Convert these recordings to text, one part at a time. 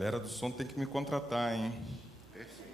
Galera do som tem que me contratar, hein? Perfeito.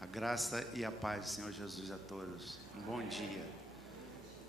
A graça e a paz do Senhor Jesus a todos. Um bom dia.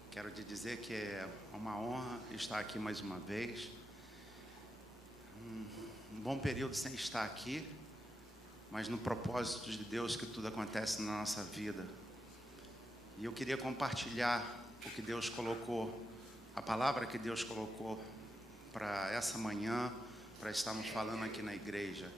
Quero te dizer que é uma honra estar aqui mais uma vez. Um, um bom período sem estar aqui, mas no propósito de Deus que tudo acontece na nossa vida. E eu queria compartilhar o que Deus colocou, a palavra que Deus colocou para essa manhã, para estarmos falando aqui na igreja.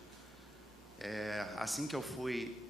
É, assim que eu fui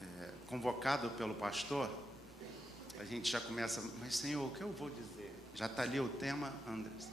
é, convocado pelo pastor, a gente já começa, mas Senhor, o que eu vou dizer? Já está ali o tema, Andres.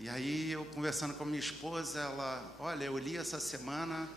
E aí eu conversando com a minha esposa, ela, olha, eu li essa semana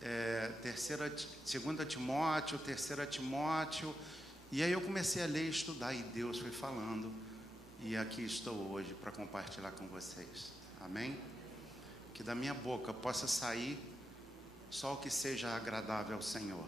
é, terceira, segunda Timóteo, terceira Timóteo, e aí eu comecei a ler e estudar, e Deus foi falando. E aqui estou hoje para compartilhar com vocês. Amém? Que da minha boca possa sair só o que seja agradável ao Senhor.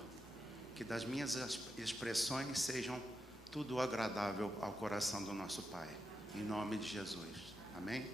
Que das minhas expressões sejam tudo agradável ao coração do nosso Pai. Em nome de Jesus. Amém?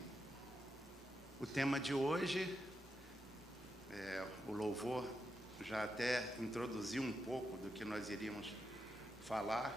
O tema de hoje, é, o louvor já até introduziu um pouco do que nós iríamos falar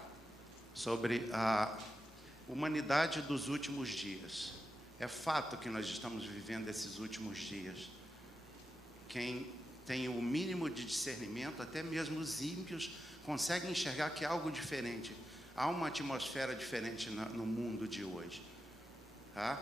sobre a humanidade dos últimos dias. É fato que nós estamos vivendo esses últimos dias. Quem tem o mínimo de discernimento, até mesmo os ímpios, conseguem enxergar que há algo diferente. Há uma atmosfera diferente no mundo de hoje. Tá?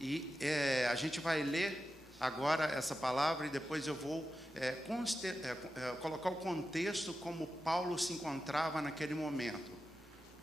E é, a gente vai ler agora essa palavra e depois eu vou é, é, é colocar o contexto como Paulo se encontrava naquele momento,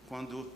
quando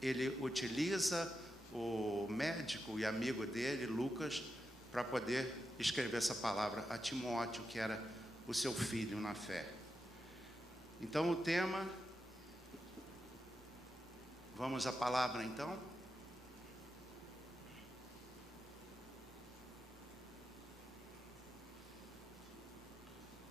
ele utiliza o médico e amigo dele, Lucas, para poder escrever essa palavra a Timóteo, que era o seu filho na fé. Então o tema. Vamos à palavra então?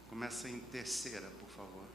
Começa em terceira, por favor.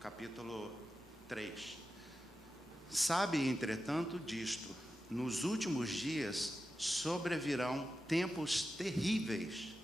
Capítulo 3. Sabe, entretanto, disto: nos últimos dias sobrevirão tempos terríveis.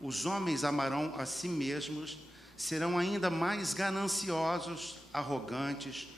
Os homens amarão a si mesmos, serão ainda mais gananciosos, arrogantes,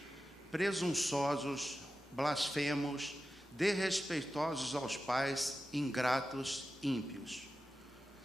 presunçosos, blasfemos, desrespeitosos aos pais, ingratos, ímpios.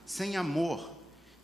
Sem amor,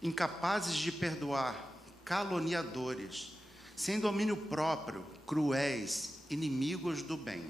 incapazes de perdoar, caluniadores, sem domínio próprio, cruéis, inimigos do bem,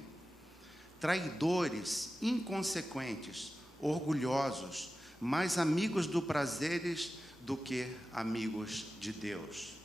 traidores, inconsequentes, orgulhosos, mais amigos do prazeres do que amigos de Deus.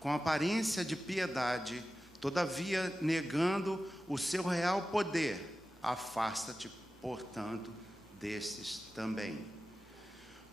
Com aparência de piedade, todavia negando o seu real poder, afasta-te, portanto, desses também.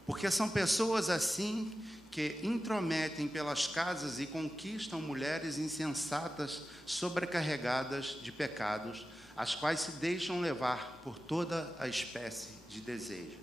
Porque são pessoas assim que intrometem pelas casas e conquistam mulheres insensatas, sobrecarregadas de pecados, as quais se deixam levar por toda a espécie de desejo.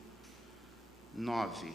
9.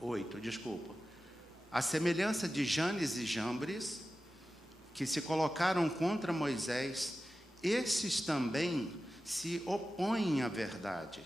8, desculpa. A semelhança de Janes e Jambres, que se colocaram contra Moisés, esses também se opõem à verdade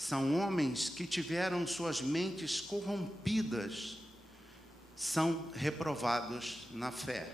são homens que tiveram suas mentes corrompidas, são reprovados na fé.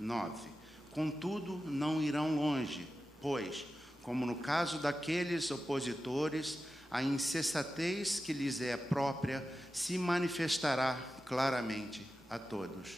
9. Contudo, não irão longe, pois, como no caso daqueles opositores, a insensatez que lhes é própria se manifestará claramente a todos.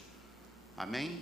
Amém?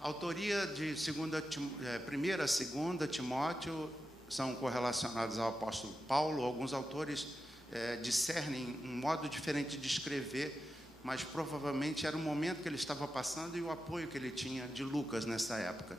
autoria de 1 a 2 Timóteo são correlacionados ao apóstolo Paulo. Alguns autores é, discernem um modo diferente de escrever, mas provavelmente era o momento que ele estava passando e o apoio que ele tinha de Lucas nessa época.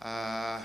Ah,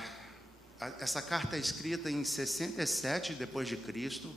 essa carta é escrita em 67 depois de Cristo.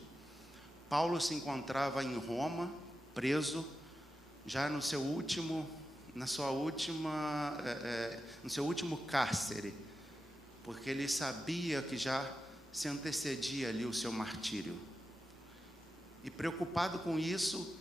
Paulo se encontrava em Roma, preso, já no seu último, na sua última, é, é, no seu último cárcere porque ele sabia que já se antecedia ali o seu martírio. E preocupado com isso,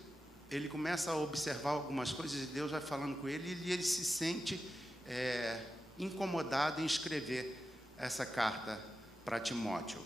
ele começa a observar algumas coisas e Deus vai falando com ele e ele se sente é, incomodado em escrever essa carta para Timóteo.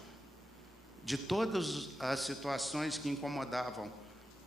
De todas as situações que incomodavam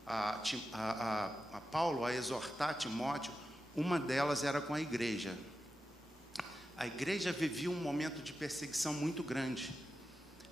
a, a, a, a Paulo a exortar Timóteo, uma delas era com a igreja. A igreja vivia um momento de perseguição muito grande.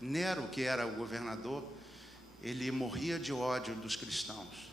Nero, que era o governador, ele morria de ódio dos cristãos.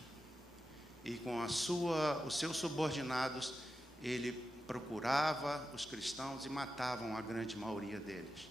E com a sua, os seus subordinados, ele procurava os cristãos e matavam a grande maioria deles.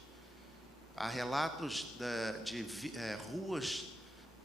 Há relatos de, de é, ruas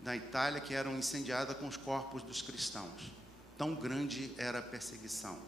na Itália que eram incendiadas com os corpos dos cristãos. Tão grande era a perseguição.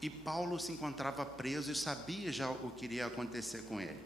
E Paulo se encontrava preso e sabia já o que iria acontecer com ele.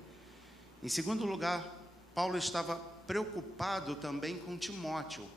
Em segundo lugar, Paulo estava preocupado também com Timóteo,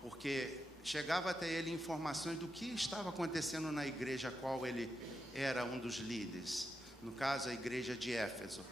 porque chegava até ele informações do que estava acontecendo na igreja a qual ele era um dos líderes, no caso a igreja de Éfeso.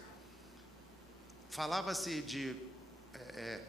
Falava-se de é, é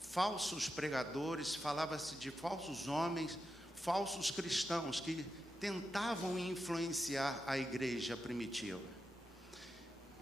falsos pregadores, falava-se de falsos homens, falsos cristãos que tentavam influenciar a igreja primitiva.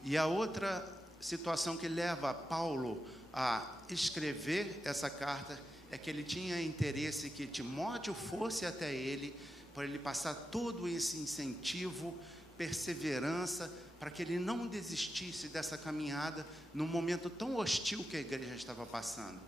E a outra situação que leva Paulo a escrever essa carta é que ele tinha interesse que Timóteo fosse até ele, para ele passar todo esse incentivo, perseverança, para que ele não desistisse dessa caminhada num momento tão hostil que a igreja estava passando.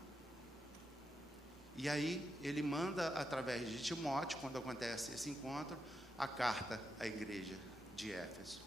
E aí ele manda, através de Timóteo, quando acontece esse encontro, a carta à igreja de Éfeso.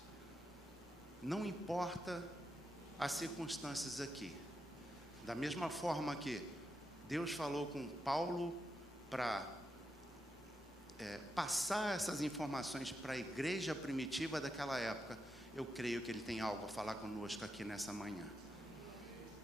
Não importa as circunstâncias aqui. Da mesma forma que Deus falou com Paulo para é, passar essas informações para a igreja primitiva daquela época, eu creio que Ele tem algo a falar conosco aqui nessa manhã.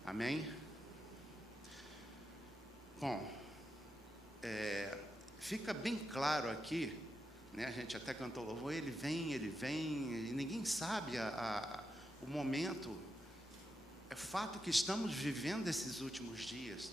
Amém? Bom, é, fica bem claro aqui, né, a gente até cantou louvor, ele vem, ele vem, e ninguém sabe a, a, o momento. É fato que estamos vivendo esses últimos dias.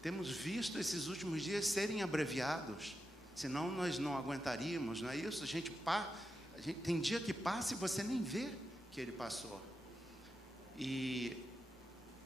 Temos visto esses últimos dias serem abreviados, senão nós não aguentaríamos, não é isso? A gente, a gente tem dia que passa e você nem vê que ele passou. E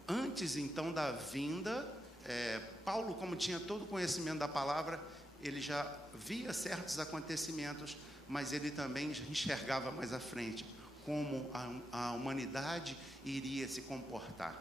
antes então da vinda, é, Paulo, como tinha todo o conhecimento da palavra, ele já via certos acontecimentos, mas ele também enxergava mais à frente como a, a humanidade iria se comportar,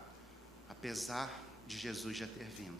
apesar de Jesus já ter vindo.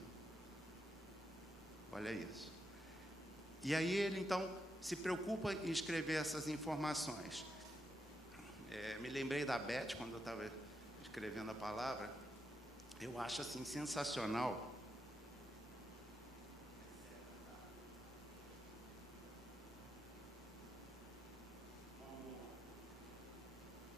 Olha isso. E aí ele então se preocupa em escrever essas informações. É, me lembrei da Beth quando eu estava escrevendo a palavra. Eu acho assim sensacional.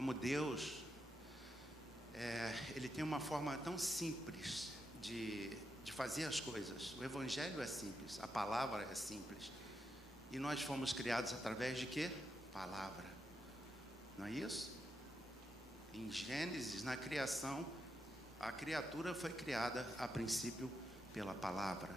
Como Deus, é, Ele tem uma forma tão simples de de fazer as coisas. O evangelho é simples, a palavra é simples. E nós fomos criados através de quê? Palavra. Não é isso? Em Gênesis, na criação, a criatura foi criada a princípio pela palavra.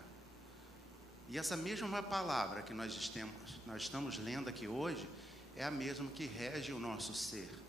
E essa mesma palavra que nós estamos, nós estamos lendo aqui hoje é a mesma que rege o nosso ser.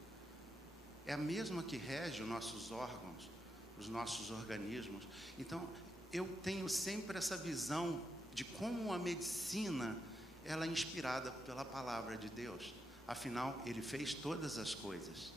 É a mesma que rege os nossos órgãos, os nossos organismos. Então, eu tenho sempre essa visão de como a medicina ela é inspirada pela palavra de Deus. Afinal, ele fez todas as coisas.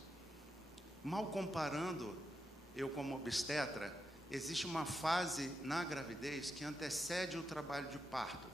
Mal comparando, eu como obstetra, existe uma fase na gravidez que antecede o trabalho de parto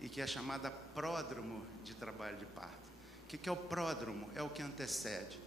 e que é chamada pródromo de trabalho de parto. O que é o pródromo? É o que antecede.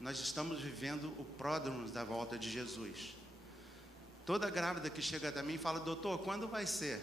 Nós estamos vivendo o pródromo da volta de Jesus. Toda grávida que chega até mim fala, doutor, quando vai ser?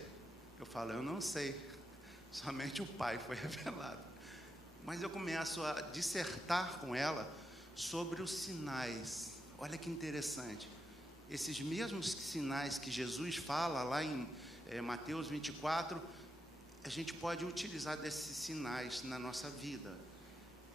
Eu falo, eu não sei. Somente o pai foi revelado. Mas eu começo a dissertar com ela sobre os sinais. Olha que interessante. Esses mesmos sinais que Jesus fala lá em é, Mateus 24, a gente pode utilizar desses sinais na nossa vida.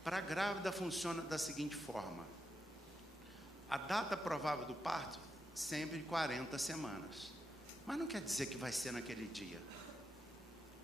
Para a grávida funciona da seguinte forma: a data provável do parto sempre 40 semanas. Mas não quer dizer que vai ser naquele dia.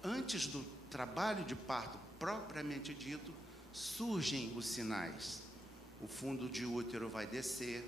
Antes do trabalho de parto propriamente dito, surgem os sinais. o fundo de útero vai descer,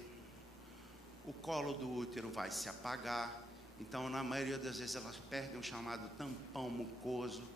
o colo do útero vai se apagar. Então, na maioria das vezes, elas perdem o chamado tampão mucoso.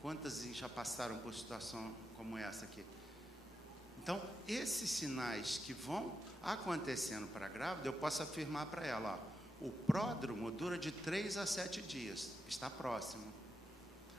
Quantas já passaram por situação como essa aqui? Então, esses sinais que vão acontecendo para a grávida, eu posso afirmar para ela: ó, o pródromo dura de três a sete dias, está próximo.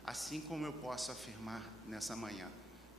Assim como eu posso afirmar nessa manhã,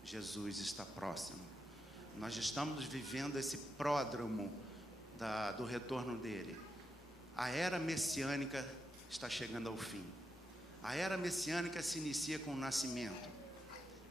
Jesus está próximo. Nós estamos vivendo esse pródromo da, do retorno dele. A era messiânica está chegando ao fim. A era messiânica se inicia com o nascimento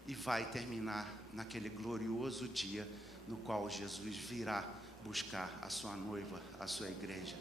e vai terminar naquele glorioso dia no qual Jesus virá buscar a sua noiva, a sua igreja.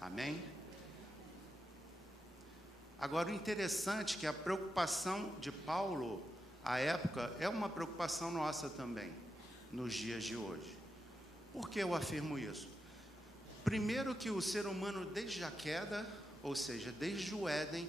Amém? Agora, o interessante é que a preocupação de Paulo, à época, é uma preocupação nossa também, nos dias de hoje. Por que eu afirmo isso? Primeiro, que o ser humano, desde a queda, ou seja, desde o Éden,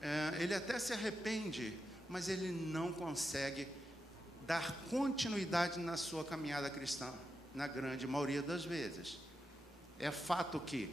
é, ele até se arrepende, mas ele não consegue dar continuidade na sua caminhada cristã, na grande maioria das vezes. É fato que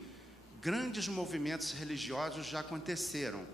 grandes movimentos religiosos já aconteceram.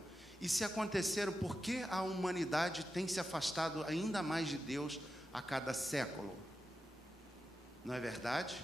E se aconteceram, por que a humanidade tem se afastado ainda mais de Deus a cada século? Não é verdade?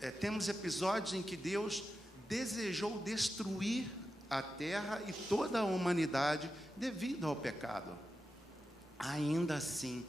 É, temos episódios em que Deus desejou destruir a terra e toda a humanidade devido ao pecado. Ainda assim,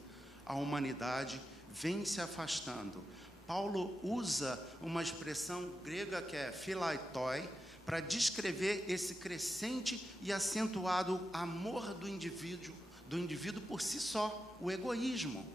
a humanidade vem se afastando. Paulo usa uma expressão grega que é philaitoi para descrever esse crescente e acentuado amor do indivíduo, do indivíduo por si só, o egoísmo.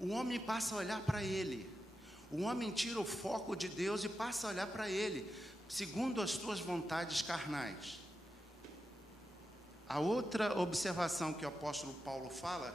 O homem passa a olhar para ele. O homem tira o foco de Deus e passa a olhar para ele, segundo as suas vontades carnais. A outra observação que o apóstolo Paulo fala,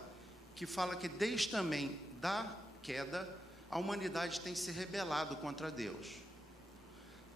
que fala que desde também da queda, a humanidade tem se rebelado contra Deus.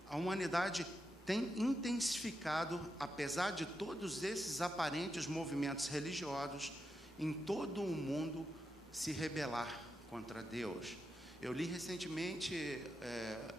A humanidade tem intensificado, apesar de todos esses aparentes movimentos religiosos, em todo o mundo se rebelar contra Deus. Eu li recentemente é,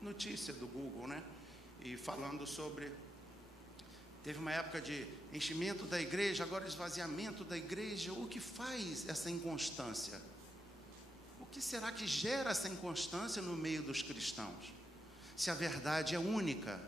notícia do Google, né? E falando sobre. Teve uma época de enchimento da igreja, agora esvaziamento da igreja. O que faz essa inconstância? O que será que gera essa inconstância no meio dos cristãos? Se a verdade é única,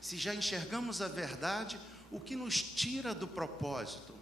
se já enxergamos a verdade, o que nos tira do propósito?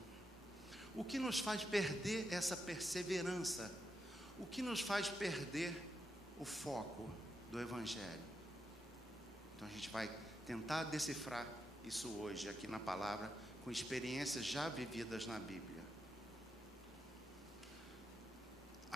O que nos faz perder essa perseverança? O que nos faz perder o foco do Evangelho? Então a gente vai tentar decifrar isso hoje aqui na palavra, com experiências já vividas na Bíblia.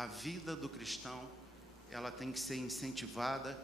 a vida do cristão ela tem que ser incentivada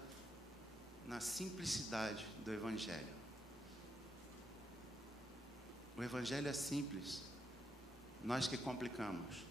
na simplicidade do evangelho. O evangelho é simples, nós que complicamos,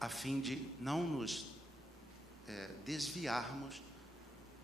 a fim de não nos é, desviarmos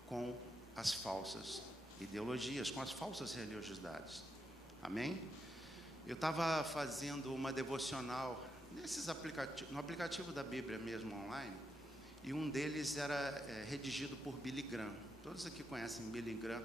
com as falsas ideologias, com as falsas religiosidades. Amém? Eu estava fazendo uma devocional nesses aplicativos, no aplicativo da Bíblia mesmo online, e um deles era é, redigido por Billy Graham. Todos aqui conhecem Billy Graham,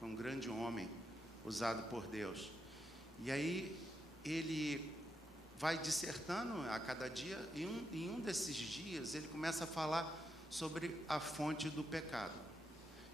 um grande homem usado por Deus. E aí ele vai dissertando a cada dia, e um, em um desses dias ele começa a falar sobre a fonte do pecado.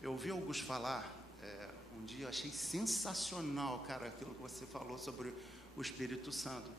Eu ouvi Augusto falar é, um dia, achei sensacional, cara, aquilo que você falou sobre o Espírito Santo.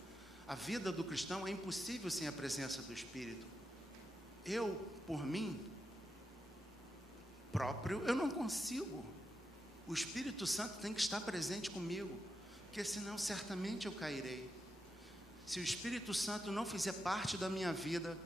A vida do cristão é impossível sem a presença do Espírito. Eu, por mim, próprio, eu não consigo. O Espírito Santo tem que estar presente comigo, porque senão certamente eu cairei. Se o Espírito Santo não fizer parte da minha vida,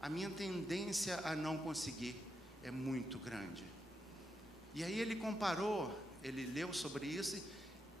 a minha tendência a não conseguir é muito grande. E aí ele comparou, ele leu sobre isso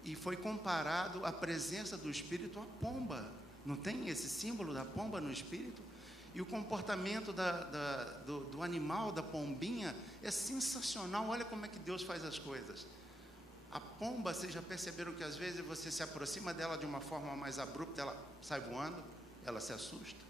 e foi comparado a presença do Espírito à pomba. Não tem esse símbolo da pomba no espírito? E o comportamento da, da, do, do, animal, da pombinha, é sensacional. Olha como é que Deus faz as coisas. A pomba, vocês já perceberam que às vezes você se aproxima dela de uma forma mais abrupta, ela sai voando? ela se assusta.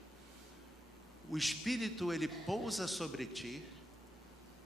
O Espírito, ele pousa sobre ti,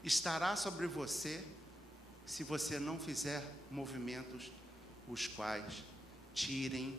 estará sobre você, se você não fizer movimentos os quais tirem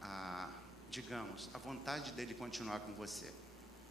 a, digamos, a vontade dele continuar com você.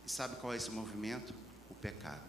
E sabe qual é esse movimento? O pecado.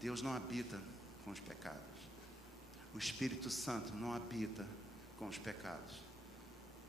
Deus não habita com os pecados. O Espírito Santo não habita com os pecados.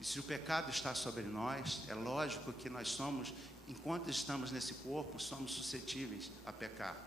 E se o pecado está sobre nós, é lógico que nós somos, enquanto estamos nesse corpo, somos suscetíveis a pecar.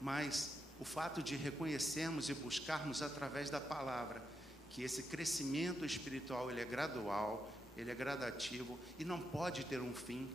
Mas o fato de reconhecermos e buscarmos através da palavra que esse crescimento espiritual ele é gradual, ele é gradativo e não pode ter um fim,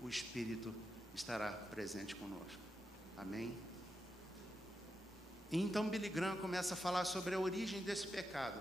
o Espírito estará presente conosco. Amém? Então Billy Graham começa a falar sobre a origem desse pecado.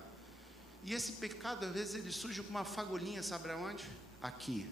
E esse pecado, às vezes, ele surge com uma fagulhinha, sabe aonde? Aqui.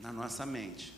Na nossa mente.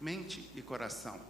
Mente e coração.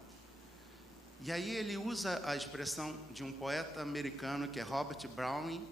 E aí ele usa a expressão de um poeta americano que é Robert Browning,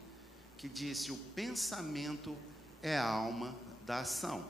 que disse: "O pensamento é a alma da ação".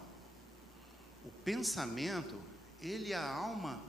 O pensamento, ele é a alma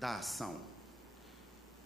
da ação.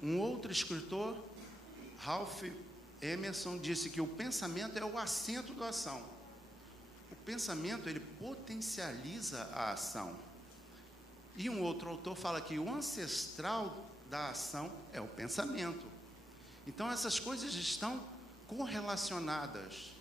Um outro escritor, Ralph Emerson, disse que o pensamento é o assento da ação. O pensamento, ele potencializa a ação. E um outro autor fala que o ancestral da ação é o pensamento. Então essas coisas estão correlacionadas.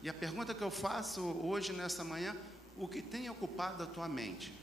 E a pergunta que eu faço hoje nessa manhã, o que tem ocupado a tua mente?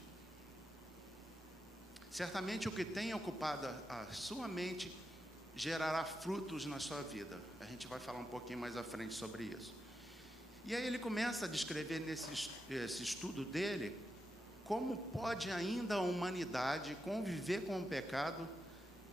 Certamente o que tem ocupado a sua mente gerará frutos na sua vida. A gente vai falar um pouquinho mais à frente sobre isso. E aí ele começa a descrever nesse esse estudo dele como pode ainda a humanidade conviver com o pecado.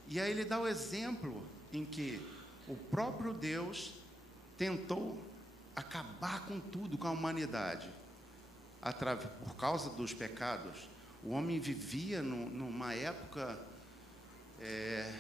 E aí ele dá o exemplo em que o próprio Deus tentou acabar com tudo, com a humanidade, por causa dos pecados. O homem vivia numa época é,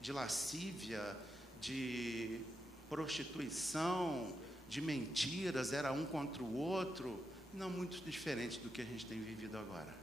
de lascívia, de prostituição, de mentiras, era um contra o outro, não muito diferente do que a gente tem vivido agora.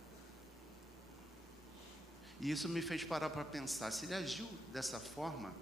E isso me fez parar para pensar: se ele agiu dessa forma,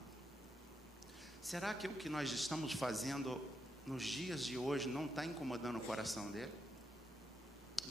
será que o que nós estamos fazendo nos dias de hoje não está incomodando o coração dele?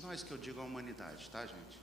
Nós que eu digo a humanidade, tá, gente?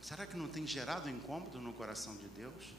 Será que não tem gerado incômodo no coração de Deus?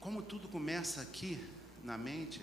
Como tudo começa aqui na mente,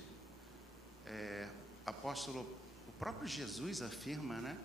é, apóstolo, o próprio Jesus afirma, né?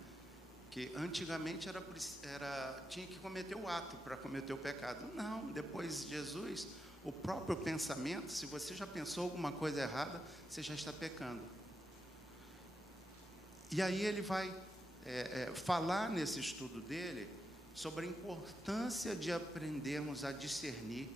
Que antigamente era, era tinha que cometer o ato para cometer o pecado. Não, depois de Jesus, o próprio pensamento, se você já pensou alguma coisa errada, você já está pecando. E aí ele vai é, é, falar nesse estudo dele sobre a importância de aprendermos a discernir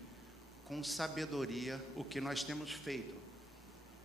com sabedoria o que nós temos feito,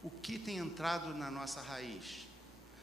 o que tem entrado na nossa raiz,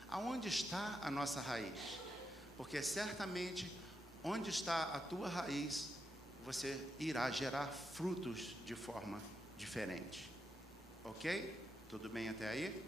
aonde está a nossa raiz, porque certamente onde está a tua raiz, você irá gerar frutos de forma diferente, ok? Tudo bem até aí?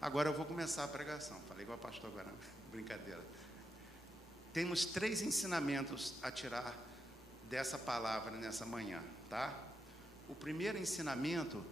Agora eu vou começar a pregação. Falei igual a pastor agora, brincadeira. Temos três ensinamentos a tirar dessa palavra nessa manhã, tá? O primeiro ensinamento,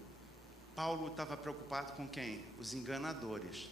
Paulo estava preocupado com quem? Os enganadores.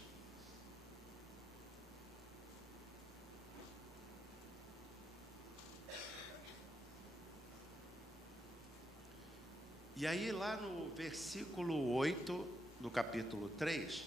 E aí, lá no versículo 8 do capítulo 3,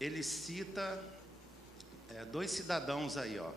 ele cita é, dois cidadãos aí, ó.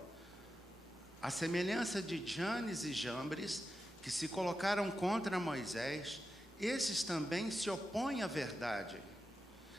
A semelhança de Janes e Jambres, que se colocaram contra Moisés, esses também se opõem à verdade.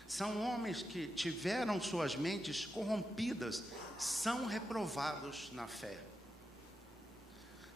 São homens que tiveram suas mentes corrompidas, são reprovados na fé.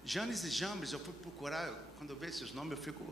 Janes e Jambres, eu fui procurar, quando eu vejo esses nomes, eu fico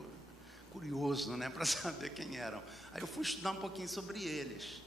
curioso, né, para saber quem eram. Aí eu fui estudar um pouquinho sobre eles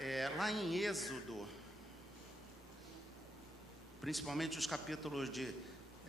é, lá em Êxodo, principalmente os capítulos de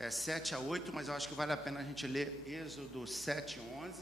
é, 7 a 8, mas eu acho que vale a pena a gente ler Êxodo 7 e 11.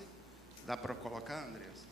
Dá para colocar, Andressa?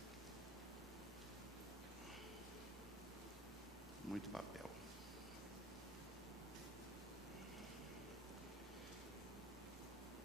Muito papel.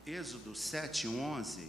Êxodo 7:11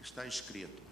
está escrito: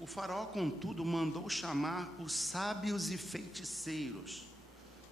O faraó, contudo, mandou chamar os sábios e feiticeiros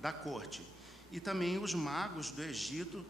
da corte e também os magos do Egito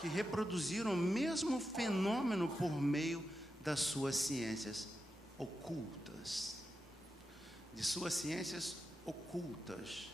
que reproduziram o mesmo fenômeno por meio das suas ciências ocultas. De suas ciências ocultas.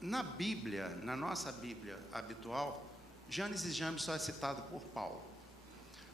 Na Bíblia, na nossa Bíblia habitual, Janes e Jambes só é citado por Paulo.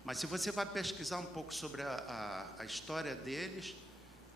Mas se você vai pesquisar um pouco sobre a, a, a história deles,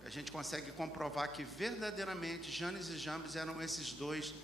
a gente consegue comprovar que verdadeiramente Janes e Jambes eram esses dois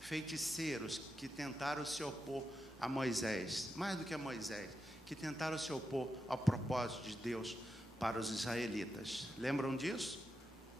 feiticeiros que tentaram se opor a Moisés, mais do que a Moisés, que tentaram se opor ao propósito de Deus para os israelitas. Lembram disso?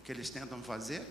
Que eles tentam fazer?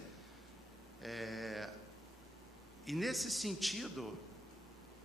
É... E nesse sentido,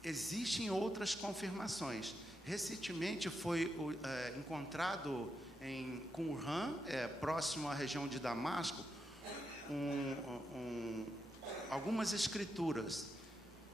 existem outras confirmações. Recentemente foi é, encontrado em Qumran, é, próximo à região de Damasco, um, um, algumas escrituras.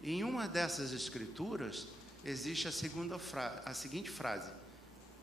Em uma dessas escrituras existe a, segunda a seguinte frase: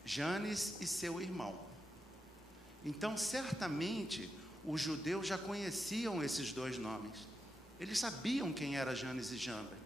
Janes e seu irmão. Então, certamente, os judeus já conheciam esses dois nomes. Eles sabiam quem era Janes e Jambres.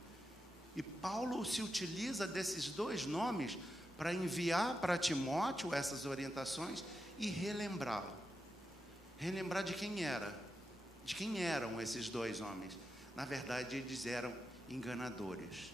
E Paulo se utiliza desses dois nomes para enviar para Timóteo essas orientações e relembrá-lo. Relembrar de quem era, de quem eram esses dois homens. Na verdade, eles eram enganadores.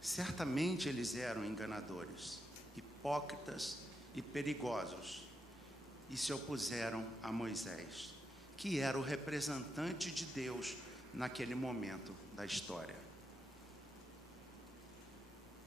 Certamente eles eram enganadores, hipócritas e perigosos, e se opuseram a Moisés, que era o representante de Deus naquele momento da história.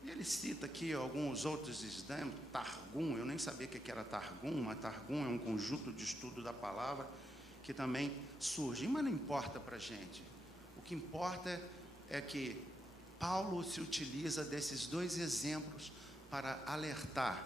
E ele cita aqui alguns outros exemplos, Targum, eu nem sabia o que era Targum, mas Targum é um conjunto de estudo da palavra que também surge, mas não importa para a gente. O que importa é que Paulo se utiliza desses dois exemplos para alertar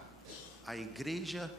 a igreja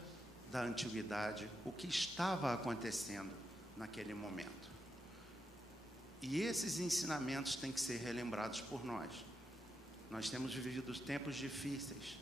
da antiguidade o que estava acontecendo naquele momento. E esses ensinamentos têm que ser relembrados por nós. Nós temos vivido tempos difíceis.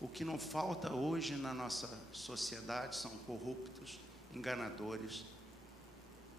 O que não falta hoje na nossa sociedade são corruptos, enganadores,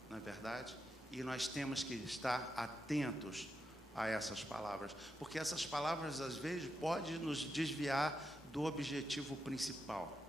não é verdade? E nós temos que estar atentos a essas palavras, porque essas palavras às vezes podem nos desviar do objetivo principal,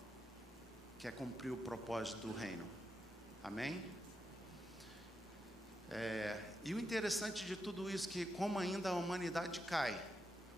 que é cumprir o propósito do reino. Amém? É, e o interessante de tudo isso é que como ainda a humanidade cai,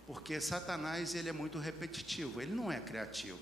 porque Satanás ele é muito repetitivo, ele não é criativo,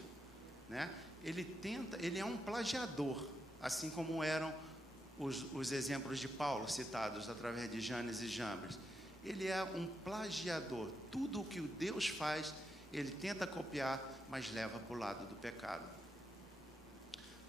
né? Ele tenta, ele é um plagiador, assim como eram os, os exemplos de Paulo citados através de Janes e Jambres. Ele é um plagiador. Tudo o que Deus faz, ele tenta copiar, mas leva para o lado do pecado.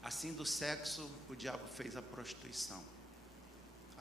Assim do sexo, o diabo fez a prostituição.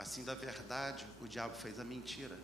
Assim da verdade, o diabo fez a mentira.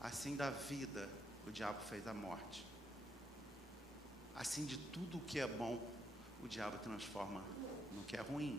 Assim da vida, o diabo fez a morte. Assim de tudo o que é bom, o diabo transforma no que é ruim,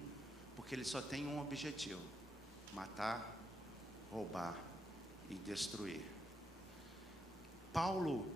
porque ele só tem um objetivo: matar, roubar e destruir. Paulo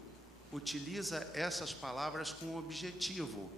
utiliza essas palavras com objetivo,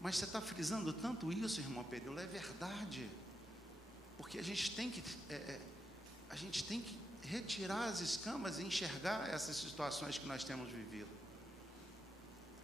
mas você está frisando tanto isso, irmão Pedro, é verdade. Porque a gente tem que, é, é, a gente tem que retirar as escamas e enxergar essas situações que nós temos vivido.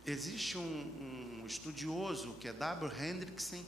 Existe um, um estudioso que é W. Hendrickson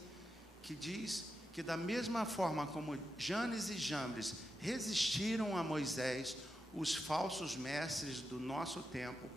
que diz que da mesma forma como Janes e Jambres resistiram a Moisés, os falsos mestres do nosso tempo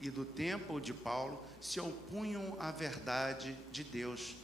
e do tempo de Paulo se opunham à verdade de Deus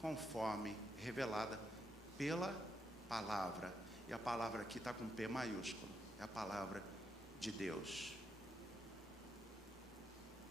conforme revelada pela palavra. E a palavra aqui está com P maiúsculo. É a palavra de Deus.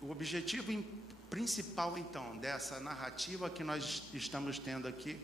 O objetivo principal, então, dessa narrativa que nós estamos tendo aqui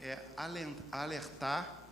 é alertar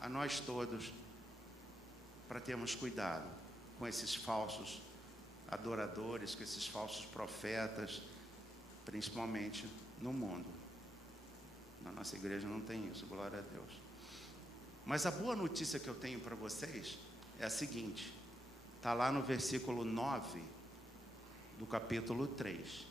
a nós todos para termos cuidado com esses falsos adoradores, com esses falsos profetas, principalmente no mundo. Na nossa igreja não tem isso, glória a Deus. Mas a boa notícia que eu tenho para vocês é a seguinte: está lá no versículo 9 do capítulo 3,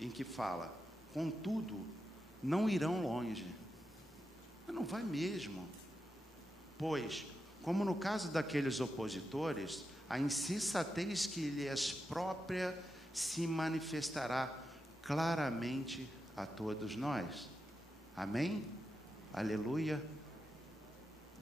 em que fala: Contudo, não irão longe. Mas não vai mesmo. Pois, como no caso daqueles opositores, a insensatez que lhes própria se manifestará claramente a todos nós. Amém? Aleluia.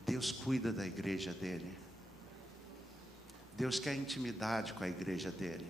Deus cuida da igreja dele. Deus quer intimidade com a igreja dele.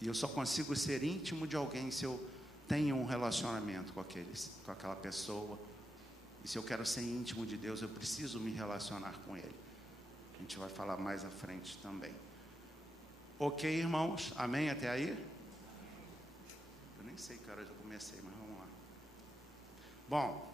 E eu só consigo ser íntimo de alguém se eu tenho um relacionamento com, aqueles, com aquela pessoa. E se eu quero ser íntimo de Deus, eu preciso me relacionar com Ele. A gente vai falar mais à frente também. Ok, irmãos? Amém até aí? Eu nem sei que hora eu comecei, mas. Bom,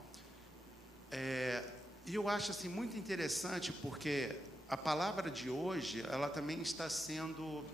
é, e eu acho assim muito interessante porque a palavra de hoje, ela também está sendo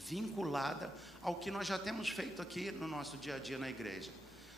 vinculada ao que nós já temos feito aqui no nosso dia a dia na igreja.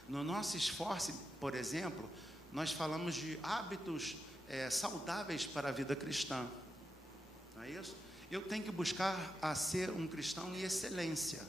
No nosso esforço, por exemplo, nós falamos de hábitos é, saudáveis para a vida cristã. Não é isso? Eu tenho que buscar a ser um cristão em excelência.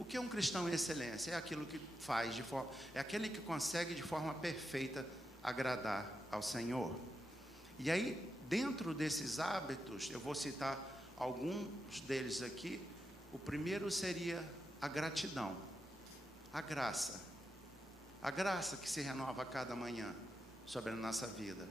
O que é um cristão em excelência? É aquilo que faz de forma, é aquele que consegue de forma perfeita agradar ao Senhor. E aí, dentro desses hábitos, eu vou citar alguns deles aqui, o primeiro seria a gratidão, a graça. A graça que se renova cada manhã sobre a nossa vida.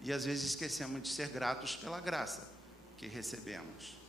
E às vezes esquecemos de ser gratos pela graça que recebemos.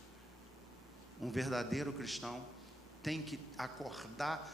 Um verdadeiro cristão tem que acordar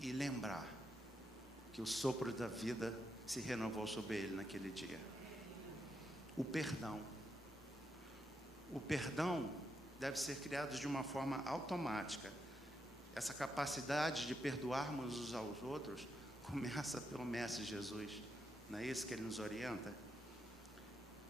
e lembrar que o sopro da vida se renovou sobre ele naquele dia. O perdão. O perdão deve ser criado de uma forma automática. Essa capacidade de perdoarmos uns aos outros começa pelo Mestre Jesus. Não é isso que ele nos orienta?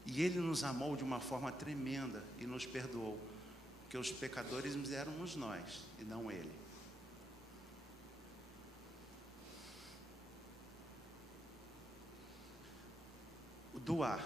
E ele nos amou de uma forma tremenda e nos perdoou, porque os pecadores éramos nós e não ele. O doar.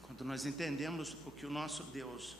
Quando nós entendemos o que o nosso Deus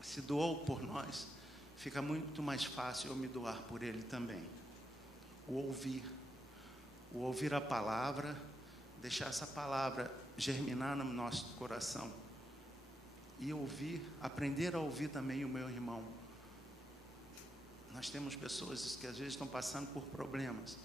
se doou por nós, fica muito mais fácil eu me doar por Ele também. O ouvir, o ouvir a palavra, deixar essa palavra germinar no nosso coração e ouvir, aprender a ouvir também o meu irmão. Nós temos pessoas que às vezes estão passando por problemas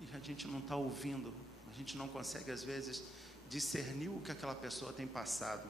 e a gente não está ouvindo, a gente não consegue às vezes discernir o que aquela pessoa tem passado.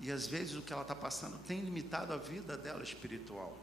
E às vezes o que ela está passando tem limitado a vida dela espiritual.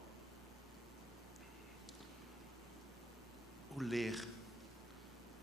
O ler.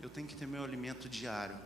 Eu tenho que ter meu alimento diário.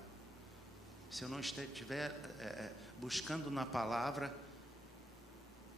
Se eu não estiver é, buscando na palavra,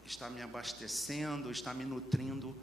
está me abastecendo, está me nutrindo,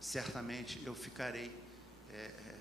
certamente eu ficarei é, é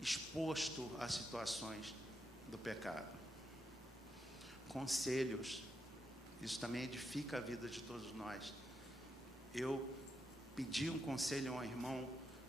exposto a situações do pecado conselhos. Isso também edifica a vida de todos nós. Eu pedi um conselho a um irmão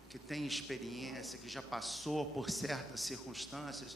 que tem experiência, que já passou por certas circunstâncias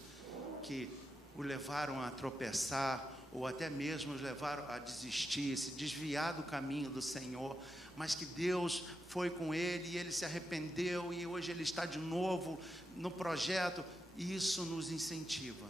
que o levaram a tropeçar ou até mesmo os levaram a desistir, se desviar do caminho do Senhor, mas que Deus foi com ele e ele se arrependeu e hoje ele está de novo no projeto, isso nos incentiva.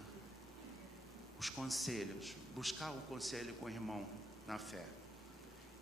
Os conselhos, buscar o conselho com o irmão na fé.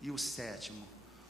E o sétimo,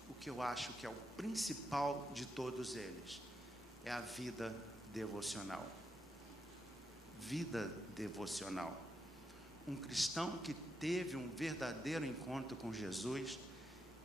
o que eu acho que é o principal de todos eles, é a vida devocional. Vida devocional. Um cristão que teve um verdadeiro encontro com Jesus,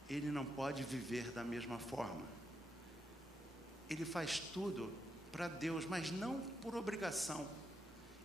ele não pode viver da mesma forma. Ele faz tudo para Deus, mas não por obrigação.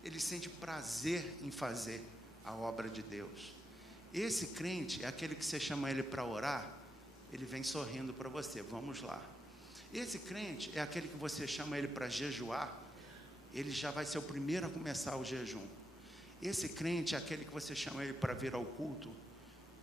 Ele sente prazer em fazer a obra de Deus. Esse crente é aquele que você chama ele para orar, ele vem sorrindo para você, vamos lá. Esse crente é aquele que você chama ele para jejuar, ele já vai ser o primeiro a começar o jejum. Esse crente aquele que você chama ele para vir ao culto,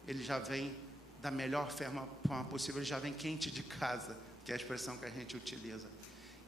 ele já vem da melhor forma possível, ele já vem quente de casa, que é a expressão que a gente utiliza.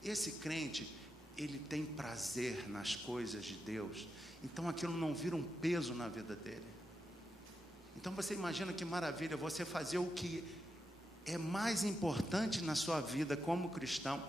Esse crente, ele tem prazer nas coisas de Deus. Então aquilo não vira um peso na vida dele. Então você imagina que maravilha você fazer o que é mais importante na sua vida como cristão,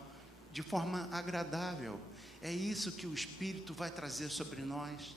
de forma agradável. É isso que o Espírito vai trazer sobre nós.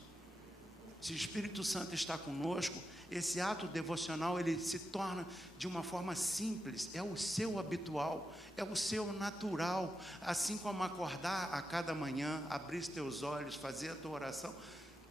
Se o Espírito Santo está conosco, esse ato devocional ele se torna de uma forma simples, é o seu habitual, é o seu natural, assim como acordar a cada manhã, abrir teus olhos, fazer a tua oração,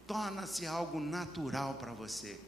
torna-se algo natural para você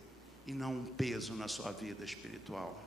e não um peso na sua vida espiritual.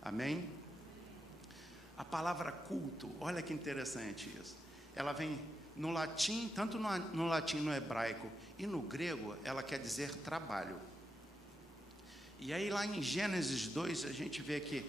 Amém? A palavra culto, olha que interessante isso. Ela vem no latim, tanto no, no latim no hebraico e no grego, ela quer dizer trabalho. E aí lá em Gênesis 2, a gente vê que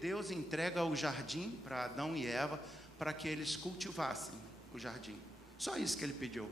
Deus entrega o jardim para Adão e Eva para que eles cultivassem o jardim. Só isso que ele pediu.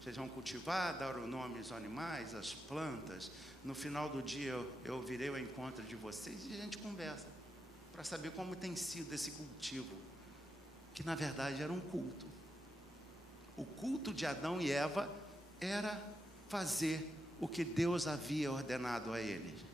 Vocês vão cultivar, dar o nome aos animais, às plantas. No final do dia eu, eu virei ao encontro de vocês e a gente conversa para saber como tem sido esse cultivo, que na verdade era um culto. O culto de Adão e Eva era fazer o que Deus havia ordenado a eles.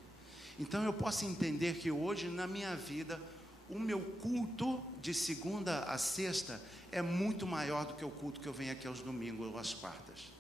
Então eu posso entender que hoje na minha vida, o meu culto de segunda a sexta é muito maior do que o culto que eu venho aqui aos domingos ou às quartas.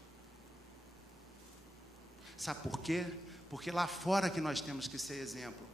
Sabe por quê? Porque lá fora que nós temos que ser exemplo.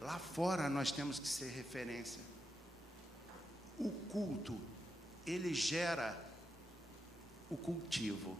Lá fora nós temos que ser referência. O culto, ele gera o cultivo.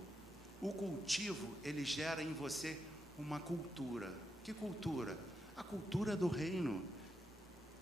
O cultivo, ele gera em você uma cultura. Que cultura? A cultura do reino.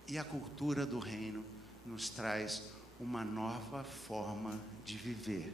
E a cultura do reino nos traz uma nova forma de viver.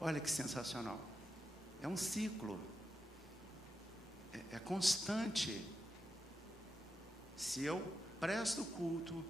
Olha que sensacional. É um ciclo. É, é constante. Se eu presto culto,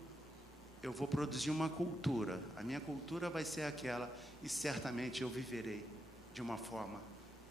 eu vou produzir uma cultura. A minha cultura vai ser aquela e certamente eu viverei de uma forma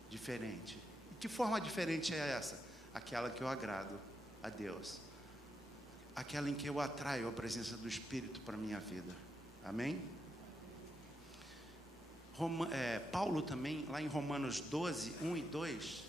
diferente. E que forma diferente é essa? Aquela que eu agrado a Deus. Aquela em que eu atraio a presença do Espírito para a minha vida. Amém? Roma, é, Paulo também, lá em Romanos 12, 1 e 2,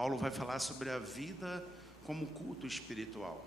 Paulo vai falar sobre a vida como culto espiritual.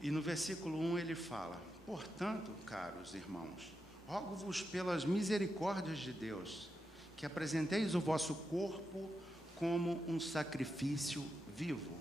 E no versículo 1 ele fala: Portanto, caros irmãos, rogo-vos pelas misericórdias de Deus, que apresenteis o vosso corpo como um sacrifício vivo,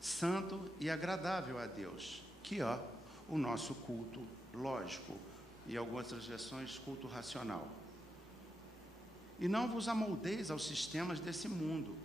santo e agradável a Deus, que é o nosso culto lógico, e algumas outras versões, culto racional. E não vos amoldeis aos sistemas desse mundo,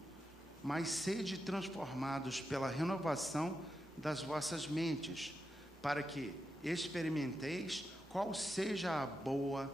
mas sede transformados pela renovação das vossas mentes, para que experimenteis qual seja a boa,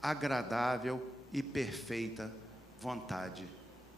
agradável e perfeita vontade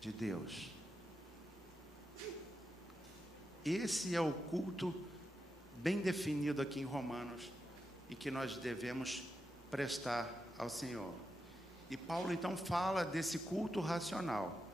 de Deus. Esse é o culto bem definido aqui em Romanos e que nós devemos prestar ao Senhor. E Paulo então fala desse culto racional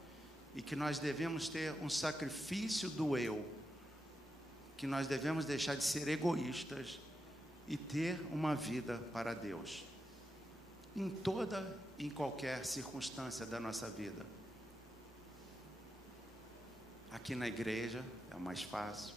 e que nós devemos ter um sacrifício do eu, que nós devemos deixar de ser egoístas e ter uma vida para Deus. Em toda e em qualquer circunstância da nossa vida. Aqui na igreja é mais fácil,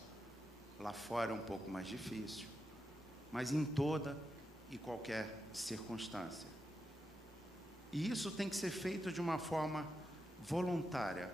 lá fora é um pouco mais difícil, mas em toda e qualquer circunstância. E isso tem que ser feito de uma forma voluntária.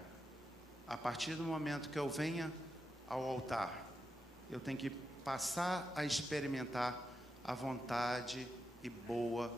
A partir do momento que eu venha ao altar, eu tenho que passar a experimentar a vontade e boa,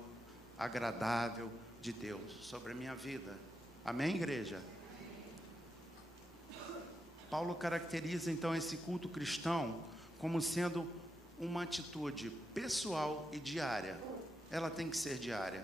agradável de Deus sobre a minha vida. Amém, igreja? Paulo caracteriza então esse culto cristão como sendo uma atitude pessoal e diária. Ela tem que ser diária.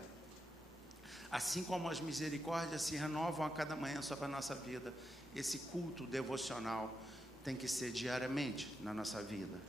Assim como as misericórdias se renovam a cada manhã sobre a nossa vida, esse culto devocional tem que ser diariamente na nossa vida.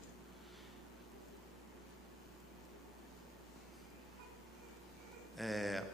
É,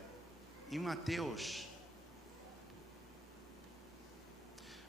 em Mateus,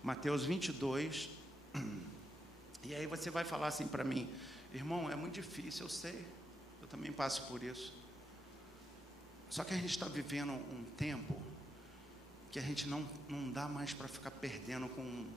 Mateus 22, e aí você vai falar assim para mim, irmão, é muito difícil, eu sei, eu também passo por isso. Só que a gente está vivendo um tempo que a gente não, não dá mais para ficar perdendo com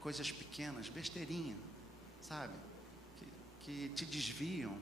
coisas pequenas, besteirinha, sabe? Que, que te desviam.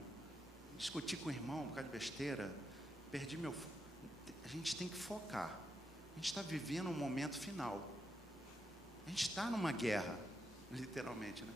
Discutir com o irmão por causa de besteira, perdi meu. A gente tem que focar. A gente está vivendo um momento final. A gente está numa guerra, literalmente, né?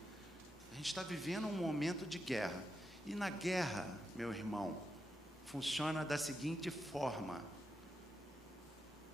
A gente está vivendo um momento de guerra. E na guerra, meu irmão, funciona da seguinte forma: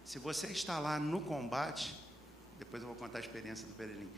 se você está lá no combate, depois eu vou contar a experiência do Perelim.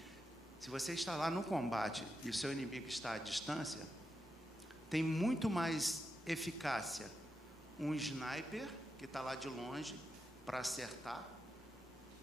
Se você está lá no combate e o seu inimigo está à distância, tem muito mais eficácia um sniper que está lá de longe para acertar.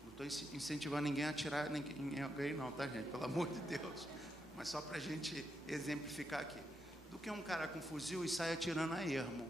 Não estou incentivando ninguém a atirar em alguém, não, tá, gente? Pelo amor de Deus. Mas só para a gente exemplificar aqui. Do que um cara com fuzil e sai atirando a ermo.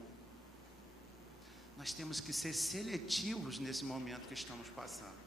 Nós temos que ser seletivos nesse momento que estamos passando.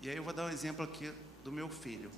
E aí eu vou dar um exemplo aqui do meu filho.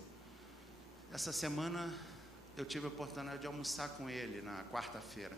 Essa semana eu tive a oportunidade de almoçar com ele na quarta-feira.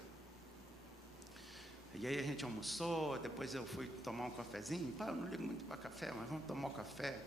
E aí a gente almoçou, depois eu fui tomar um cafezinho. Pá, eu não ligo muito para café, mas vamos tomar um café.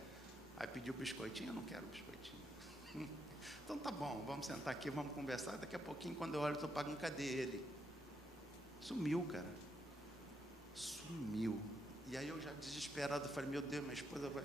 Aí pediu biscoitinho, eu não quero biscoitinho. então tá bom, vamos sentar aqui, vamos conversar. Daqui a pouquinho, quando eu olho, estou pagando, cadê ele? Sumiu, cara. Sumiu. E aí eu já desesperado, falei, meu Deus, minha esposa vai.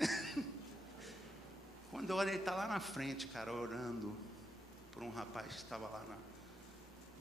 Quando eu olhei, ele está lá na frente, cara, orando por um rapaz que estava lá na,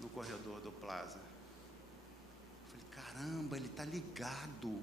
no corredor do Plaza. Eu falei, caramba, ele está ligado.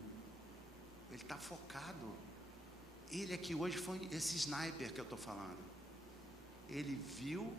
Ele está focado. Ele aqui hoje foi esse sniper que eu estou falando. Ele viu,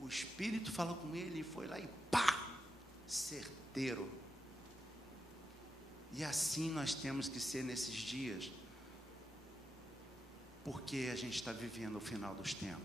o Espírito falou com ele e foi lá e pá! Certeiro. E assim nós temos que ser nesses dias porque a gente está vivendo o final dos tempos.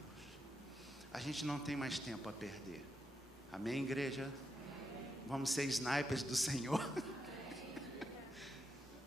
A gente não tem mais tempo a perder. Amém, igreja? Vamos ser snipers do Senhor.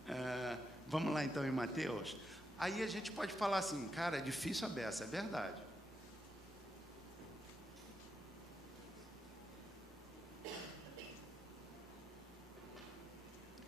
uh, vamos lá então em Mateus. Aí a gente pode falar assim, cara, é difícil a beça, é verdade.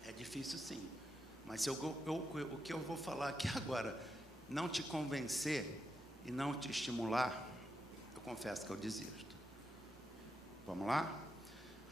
É difícil sim. Mas eu, eu, o que eu vou falar aqui agora não te convencer e não te estimular, eu confesso que eu desisto. Vamos lá?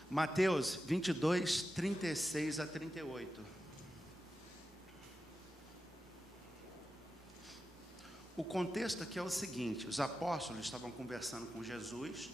Mateus 22, 36 a 38. O contexto aqui é o seguinte: os apóstolos estavam conversando com Jesus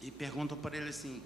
e perguntam para ele assim,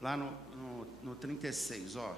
lá no, no, no 36, ó,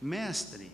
mestre,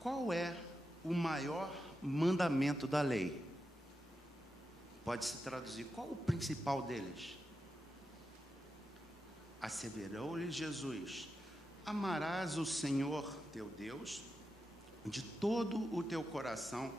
qual é o maior mandamento da lei? Pode se traduzir, qual o principal deles? Asseverou-lhe Jesus: Amarás o Senhor teu Deus de todo o teu coração,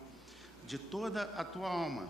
de toda a tua alma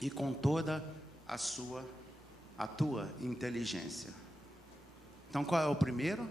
e com toda a sua a tua inteligência. Então qual é o primeiro?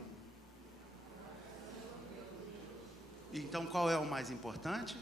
Então, qual é o mais importante?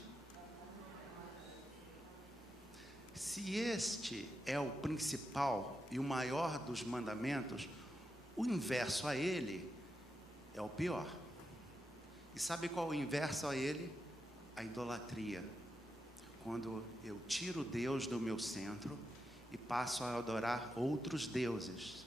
Se este é o principal e o maior dos mandamentos, o inverso a ele é o pior. E sabe qual é o inverso a ele? A idolatria. Quando eu tiro Deus do meu centro e passo a adorar outros deuses.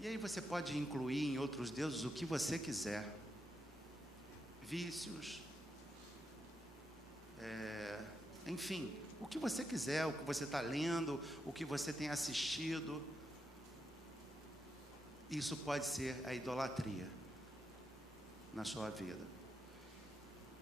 E aí você pode incluir em outros deuses o que você quiser vícios, é, enfim, o que você quiser, o que você está lendo, o que você tem assistido, isso pode ser a idolatria na sua vida.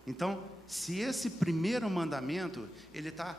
Então, se esse primeiro mandamento, ele está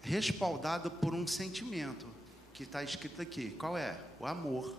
respaldado por um sentimento, que está escrito aqui, qual é? O amor.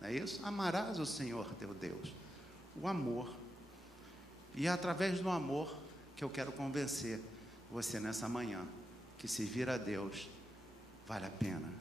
Não é isso? Amarás o Senhor teu Deus. O amor. E é através do amor que eu quero convencer você nessa manhã que servir a Deus vale a pena.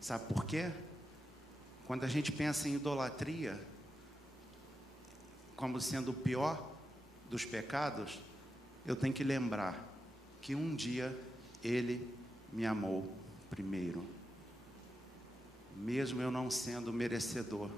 Sabe por quê? Quando a gente pensa em idolatria como sendo o pior dos pecados, eu tenho que lembrar que um dia ele me amou primeiro, mesmo eu não sendo merecedor,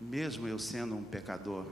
mesmo eu sendo um pecador,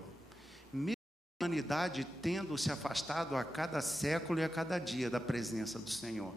humanidade tendo se afastado a cada século e a cada dia da presença do Senhor,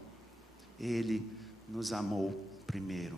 ele nos amou primeiro.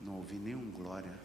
Não ouvi nenhum glória.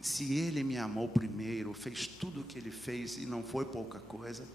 Se ele me amou primeiro, fez tudo o que ele fez e não foi pouca coisa,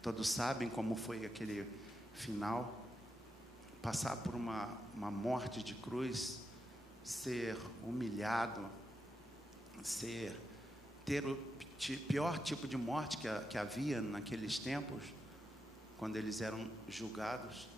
todos sabem como foi aquele final passar por uma, uma morte de cruz, ser humilhado, ser ter o pior tipo de morte que, que havia naqueles tempos, quando eles eram julgados,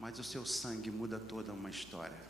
mas o seu sangue muda toda uma história.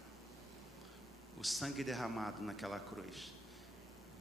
O sangue derramado naquela cruz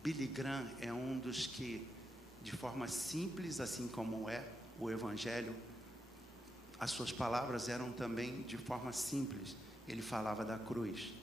Billy Graham é um dos que, de forma simples, assim como é o Evangelho, as suas palavras eram também de forma simples. Ele falava da cruz.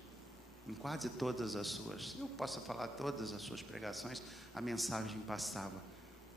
Em quase todas as suas, eu posso falar todas as suas pregações, a mensagem passava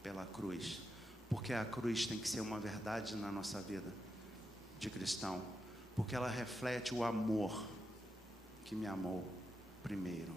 pela cruz. Porque a cruz tem que ser uma verdade na nossa vida de cristão. Porque ela reflete o amor que me amou primeiro.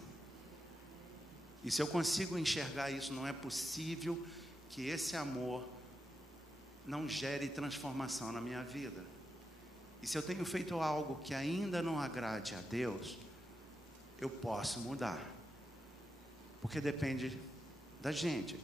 E se eu consigo enxergar isso, não é possível que esse amor não gere transformação na minha vida. E se eu tenho feito algo que ainda não agrade a Deus, eu posso mudar. Porque depende da gente.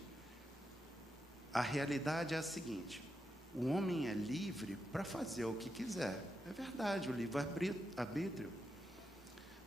A realidade é a seguinte: o homem é livre para fazer o que quiser. É verdade, o livre-arbítrio.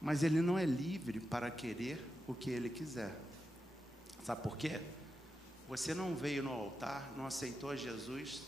Mas ele não é livre para querer o que ele quiser. Sabe por quê? Você não veio no altar, não aceitou Jesus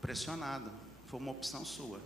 pressionado. Foi uma opção sua.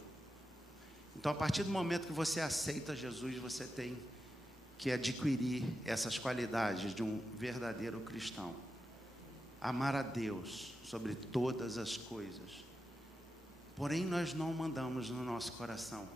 Então, a partir do momento que você aceita Jesus, você tem que adquirir essas qualidades de um verdadeiro cristão. Amar a Deus sobre todas as coisas. Porém, nós não mandamos no nosso coração.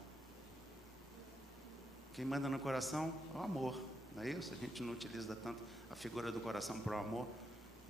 Quem manda no coração é o amor, não é isso? A gente não utiliza tanto a figura do coração para o amor.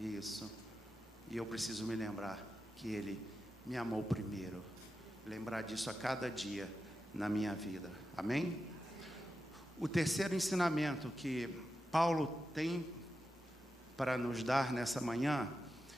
Isso. E eu preciso me lembrar que Ele me amou primeiro. Lembrar disso a cada dia na minha vida. Amém? O terceiro ensinamento que Paulo tem para nos dar nessa manhã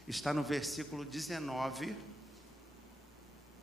está no versículo 19 uh,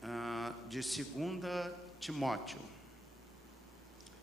ah, de 2 Timóteo.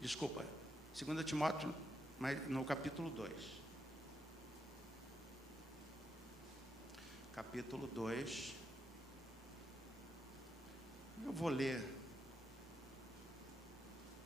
Desculpa, 2 Timóteo, mas no capítulo 2. capítulo 2. Eu vou ler.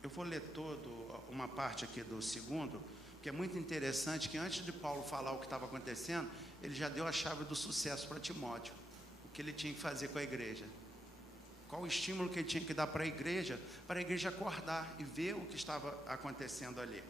Eu vou ler todo uma parte aqui do segundo, que é muito interessante que antes de Paulo falar o que estava acontecendo, ele já deu a chave do sucesso para Timóteo. O que ele tinha que fazer com a igreja. Qual o estímulo que ele tinha que dar para a igreja, para a igreja acordar e ver o que estava acontecendo ali.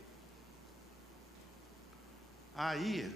Aí,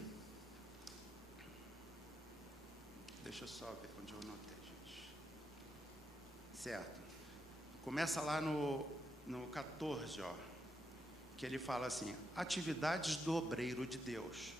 Deixa eu só ver onde eu anotei, gente. Certo. Começa lá no, no 14, ó. Que ele fala assim: atividades do obreiro de Deus.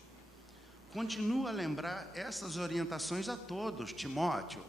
Continua a lembrar essas orientações a todos, Timóteo,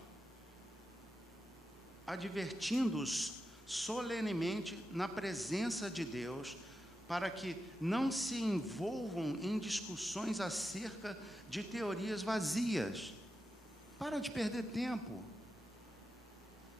advertindo-os solenemente na presença de Deus, para que não se envolvam em discussões acerca de teorias vazias para de perder tempo.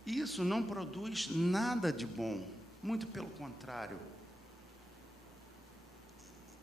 Isso não produz nada de bom, muito pelo contrário.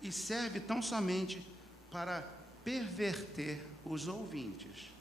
E serve tão somente para perverter os ouvintes.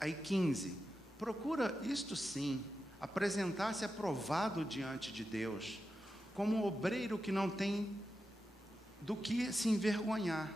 Aí 15. Procura isto sim, apresentar-se aprovado diante de Deus, como um obreiro que não tem do que se envergonhar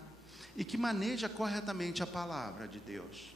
e que maneja corretamente a palavra de Deus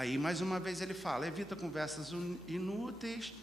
Aí, mais uma vez, ele fala: evita conversas inúteis.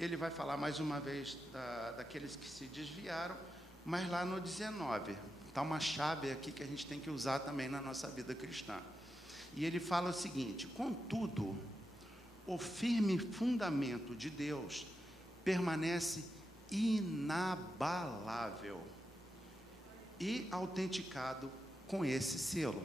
Ele vai falar mais uma vez da, daqueles que se desviaram, mas lá no 19, está uma chave aqui que a gente tem que usar também na nossa vida cristã. E ele fala o seguinte: contudo, o firme fundamento de Deus permanece inabalável e autenticado com esse selo.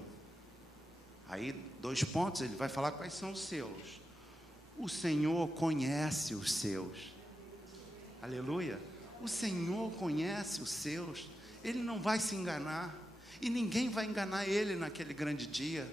Aí, dois pontos, ele vai falar quais são os selos. O Senhor conhece os seus. Aleluia. O Senhor conhece os seus. Ele não vai se enganar. E ninguém vai enganar ele naquele grande dia.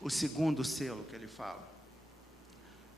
O segundo selo que ele fala: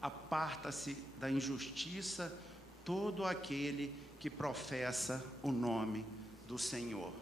aparta-se da injustiça todo aquele que professa o nome do Senhor.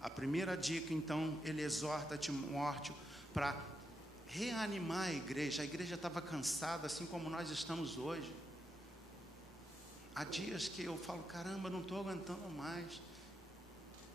A primeira dica, então, ele exorta Timóteo para reanimar a igreja. A igreja estava cansada, assim como nós estamos hoje. Há dias que eu falo, caramba, não estou aguentando mais.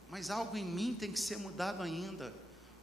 Mas algo em mim tem que ser mudado ainda.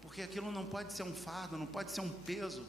Porque aquilo não pode ser um fardo, não pode ser um peso.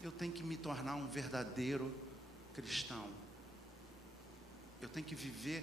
Eu tenho que me tornar um verdadeiro cristão eu tenho que viver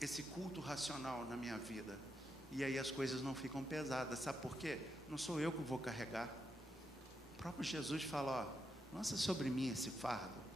esse culto racional na minha vida. E aí as coisas não ficam pesadas. Sabe por quê? Não sou eu que vou carregar. O próprio Jesus fala: ó, lança sobre mim esse fardo.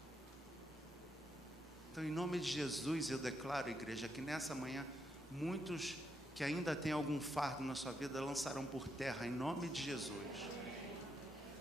Então, em nome de Jesus, eu declaro, igreja, que nessa manhã, muitos que ainda têm algum fardo na sua vida lançarão por terra, em nome de Jesus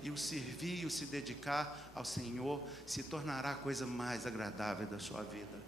e o servir e o se dedicar ao Senhor se tornará a coisa mais agradável da sua vida.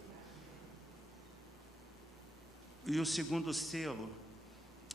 E o segundo selo,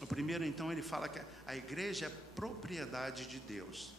o primeiro então ele fala que a igreja é propriedade de Deus.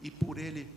E por ele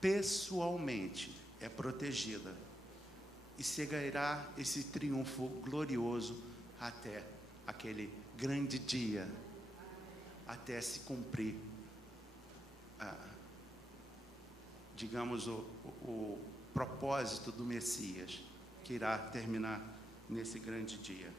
pessoalmente é protegida. E chegará esse triunfo glorioso até aquele grande dia, até se cumprir digamos, o, o, o propósito do Messias, que irá terminar nesse grande dia.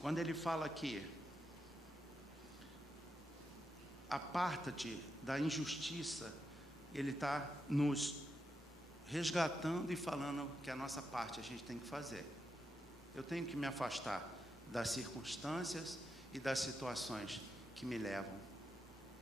Quando ele fala aqui, aparta-te da injustiça, ele está nos resgatando e falando que a nossa parte a gente tem que fazer. Eu tenho que me afastar das circunstâncias e das situações que me levam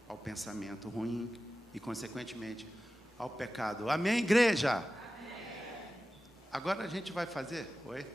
ao pensamento ruim e, consequentemente, ao pecado. Amém, igreja? Amém. Agora a gente vai fazer. Oi?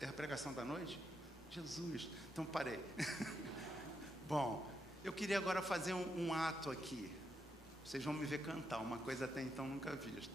É a pregação da noite? Jesus. Então parei. Bom, eu queria agora fazer um, um, ato aqui. Vocês vão me ver cantar, uma coisa até então nunca vista.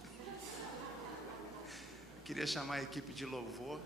Eu queria chamar a equipe de louvor.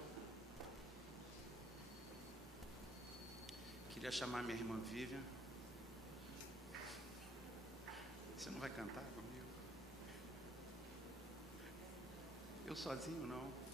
Queria chamar minha irmã Vivian. Você não vai cantar comigo? Eu sozinho não.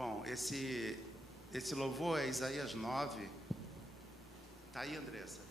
Bom, esse, esse louvor é Isaías 9. Está aí, Andressa.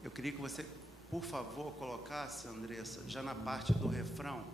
Eu queria que você, por favor, colocasse, Andressa, já na parte do refrão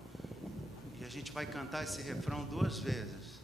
e a gente vai cantar esse refrão duas vezes.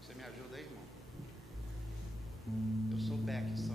Você me ajuda aí, irmão? Eu sou back só.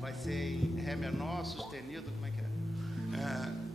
Vai ser em Ré menor, sustenido, como é que é? é?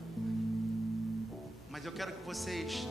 Mas eu quero que vocês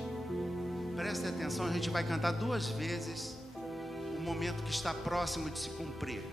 prestem atenção, a gente vai cantar duas vezes o momento que está próximo de se cumprir.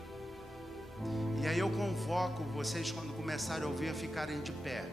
E aí eu convoco vocês, quando começarem a ouvir, a ficarem de pé.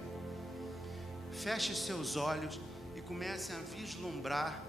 Feche seus olhos e comecem a vislumbrar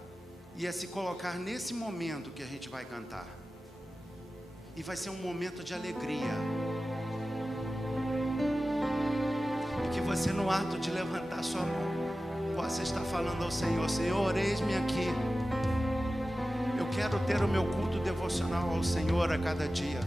e a se colocar nesse momento que a gente vai cantar. E vai ser um momento de alegria. E que você, no ato de levantar sua mão, possa estar falando ao Senhor: Senhor, eis-me aqui. Eu quero ter o meu culto devocional ao Senhor a cada dia.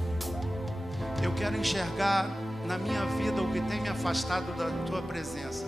Eu quero enxergar na minha vida o que tem me afastado da tua presença.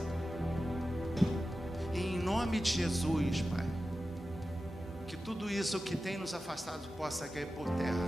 E em nome de Jesus, Pai, que tudo isso que tem nos afastado possa cair por terra.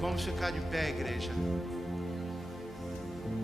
Vamos ficar de pé, igreja.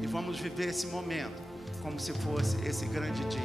E vamos viver esse momento como se fosse esse grande dia.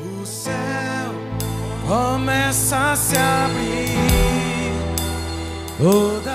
O céu começa a se abrir. Toda